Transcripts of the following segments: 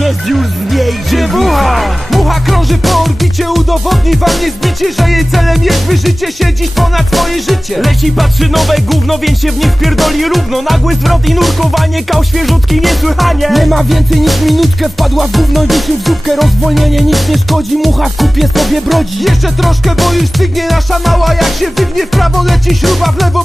jest już z niej Dziewucha! Mucha? Krąży po orbicie Udowodni wam niezbicie, że jej celem jest wyżycie się dziś ponad swoje życie. Leci patrzy nowe gówno, więc się w nie wpierdoli równo. Nagły zwrot i nurkowanie, kał świeżutki niesłychanie Więcej niż minutkę Wpadła w gówno i dzieci w zupkę. Rozwolnienie nic nie szkodzi Mucha w kupie sobie brodzi. Jeszcze troszkę, bo już stygnie nasza mała. Jak się wygnie w prawo leci śruba w lewo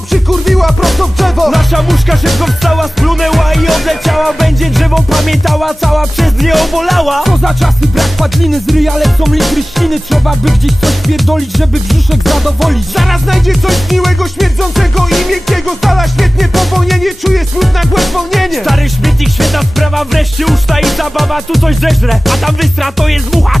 Przykurwiła prosto w drzewo. Nasza muszka szybko wstała, splunęła i odleciała. Będzie drzewo pamiętała, cała przez nie obolała. Co za czasy, brak padliny Z ryja lecą litry śliny Trzeba by gdzieś coś pierdolić, żeby brzuszek zadowolić. Zaraz znajdzie coś miłego, śmierdzącego i miękkiego. Stala świetnie powolnienie, czuje smut nagłe zwolnienie. Stary śmietnik, świetna sprawa, wreszcie uszta i zabawa Tu coś zeżre, a tam wystra, to jest mucha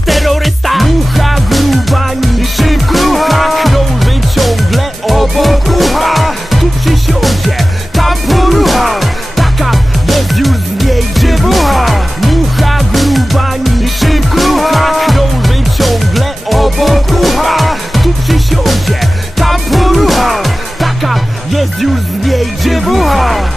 terrorysta. Mucha gruba niczym krucha Krąży ciągle obok ucha Tu przysiądzie, tam porucha Taka jest już z niej dziewucha. Mucha gruba niczym krucha Krąży ciągle obok ucha Tu przysiądzie, tam porucha Taka jest już z niej dziewucha.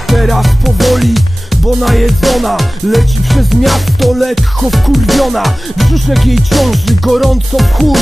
Teraz powoli, bo najedzona Leci przez miasto lekko wkurwiona. Brzuszek jej ciąży, gorąco w chuj.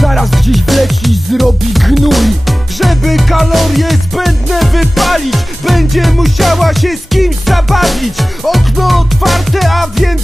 Zaraz gdzieś wleci, zrobi gnój. Żeby kalorie zbędne wypalić Będzie musiała się z kimś zabawić. Okno otwarte, a więc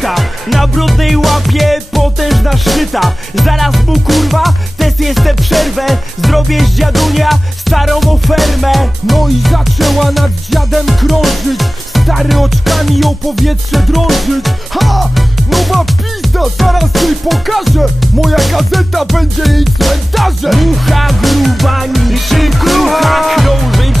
brudnej łapie potężna szczyta. Zaraz mu kurwa, test jeszcze przerwę. Zrobię z dziadunia starą ofermę. No i zaczęła nad dziadem krążyć. Stary oczkami ją powietrze drążyć. Ha! Nowa pizda, zaraz jej pokażę. Moja gazeta będzie jej cmentarzem Mucha gruba niczym krucha Krąży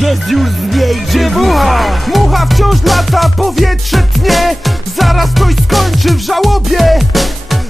jest już z niej dziewucha Mucha? wciąż lata, powietrze tnie. Zaraz ktoś skończy w żałobie.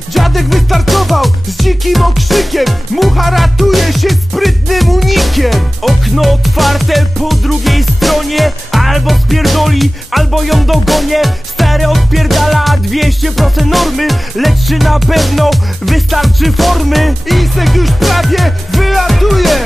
Dziadek wystartował z dzikim okrzykiem. Mucha ratuje się sprytnym unikiem. Okno otwarte po drugiej stronie. Albo spierdoli, albo ją dogonię. Stary odpierdala 200% normy. Lecz czy na pewno wystarczy formy? Insek już prawie wylatuje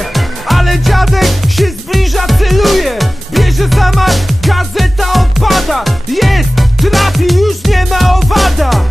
Ale dziadek się zbliża, celuje Bierze zamach, gazeta odpada Jest, trafi, już nie ma owada